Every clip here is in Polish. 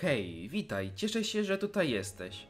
Hej, witaj, cieszę się, że tutaj jesteś.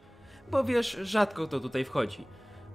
Bo wiesz, rzadko kto tutaj wchodzi.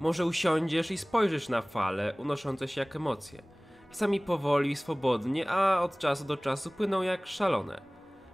Może usiądziesz i spojrzysz na fale unoszące się jak emocje. Czasami powoli swobodnie, a od czasu do czasu płyną jak szalone.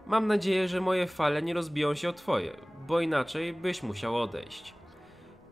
Mam nadzieję, że moje fale nie rozbiją się o twoje, bo inaczej byś musiał odejść.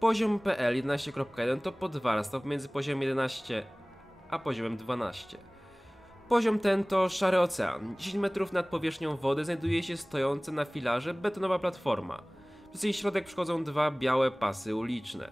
Poziom PL 11.1 to podwarstwa pomiędzy poziomem 11 a poziomem 12. Poziom ten to szary ocean. 10 metrów nad powierzchnią wody znajduje się stojąca na filarze betonowa platforma. Przez jej środek przechodzą dwa białe pasy uliczne.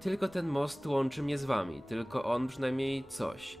Tylko ten most łączy mnie z wami, tylko on przynajmniej coś.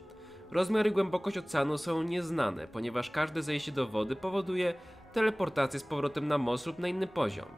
Rozmiar i głębokość oceanu są nieznane, ponieważ każde zejście do wody powoduje teleportację z powrotem na most lub na inny poziom.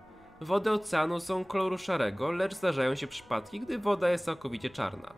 Wody oceanu są koloru szarego, lecz zdarzają się przypadki, gdy woda jest całkowicie czarna.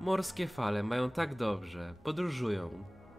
Morskie fale mają tak dobrze, podróżują.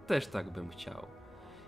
Też tak bym chciał.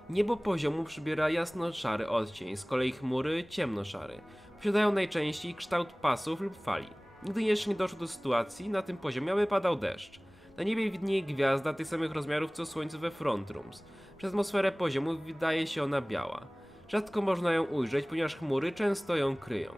Niebo poziomu przybiera jasno-szary odcień, z kolei chmury ciemno-szary. Posiadają najczęściej kształt pasów lub fali. Nigdy jeszcze nie doszło do sytuacji na tym poziomie, aby padał deszcz. Na niebie widnieje gwiazda tych samych rozmiarów co Słońce we Frontrooms. Przez atmosferę poziomu wydaje się ona biała. Rzadko można ją ujrzeć, ponieważ chmury często ją kryją.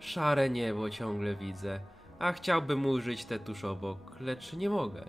Szare niebo ciągle widzę, a chciałbym ujrzeć te tuż obok, lecz nie mogę.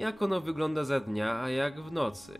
Jak ono wygląda za dnia, a jak w nocy.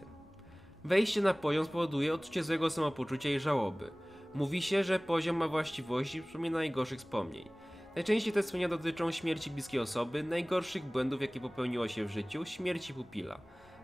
Wejście na poziom spowoduje odczucie złego samopoczucia i żałoby. Mówi się, że poziom ma właściwości przypomina najgorszych wspomnień. Najczęściej te wspomnienia dotyczą śmierci bliskiej osoby, najgorszych błędów, jakie popełniło się w życiu, śmierci pupila.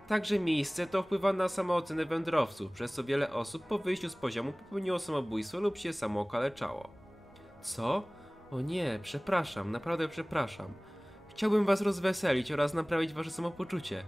Także miejsce to wpływa na samoocenę wędrowców, przez co wiele osób po wyjściu z poziomu popełniło samobójstwo lub się samo okaleczało. Co? O nie, przepraszam, naprawdę przepraszam. Chciałbym was rozweselić oraz naprawić wasze samopoczucie,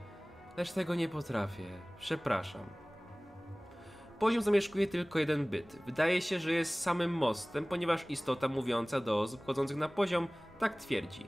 lecz tego nie potrafię. Przepraszam. Poziom zamieszkuje tylko jeden byt. Wydaje się, że jest samym mostem, ponieważ istota mówiąca do osób wchodzących na poziom tak twierdzi.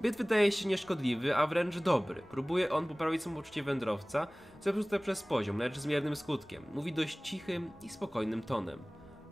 Byt wydaje się nieszkodliwy, a wręcz dobry. Próbuje on poprawić samopoczucie wędrowca, zepsute przez poziom, lecz z miernym skutkiem. Mówi dość cichym i spokojnym tonem.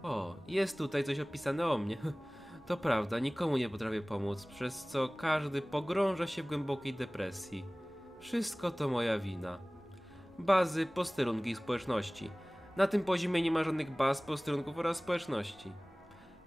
O, jest tutaj coś opisane o mnie. To prawda, nikomu nie potrafię pomóc, przez co każdy pogrąża się w głębokiej depresji. Wszystko to moja wina. Bazy, posterunki i społeczności. Na tym poziomie nie ma żadnych baz, posterunków oraz społeczności.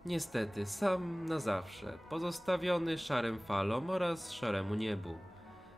Niestety, sam na zawsze, pozostawiony szarym falom oraz szaremu niebu.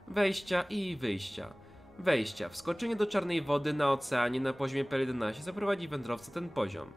Wejścia i wyjścia. Wejścia. Wskoczenie do czarnej wody na oceanie na poziomie PL11 zaprowadzi wędrowca ten poziom.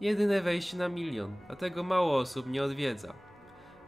Jedyne wejście na milion, dlatego mało osób nie odwiedza.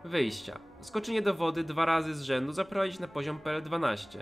Wyjścia. Skoczenie do wody dwa razy z rzędu zaprowadzić na poziom PL12.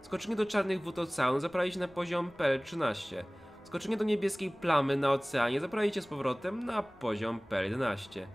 Skoczenie do czarnych wód oceanu zaprowadzić na poziom PL13. Skoczenie do niebieskiej plamy na oceanie zaprowadzicie z powrotem na poziom PL11.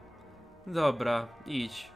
Dobra, idź.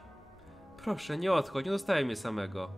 Proszę, nie odchodź, nie zostawiaj mnie samego.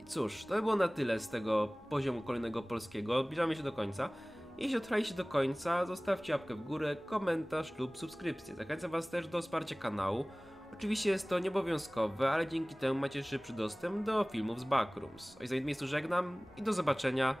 I cóż, to by było na tyle z tego poziomu kolejnego polskiego. Zbliżamy się do końca. Jeśli dotrwaliście do końca, zostawcie łapkę w górę, komentarz lub subskrypcję. Zachęcam Was też do wsparcia kanału. Oczywiście jest to nieobowiązkowe, ale dzięki temu macie szybszy dostęp do filmów z Backrooms. Oj, za miejscu żegnam i do zobaczenia.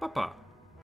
Pa pa!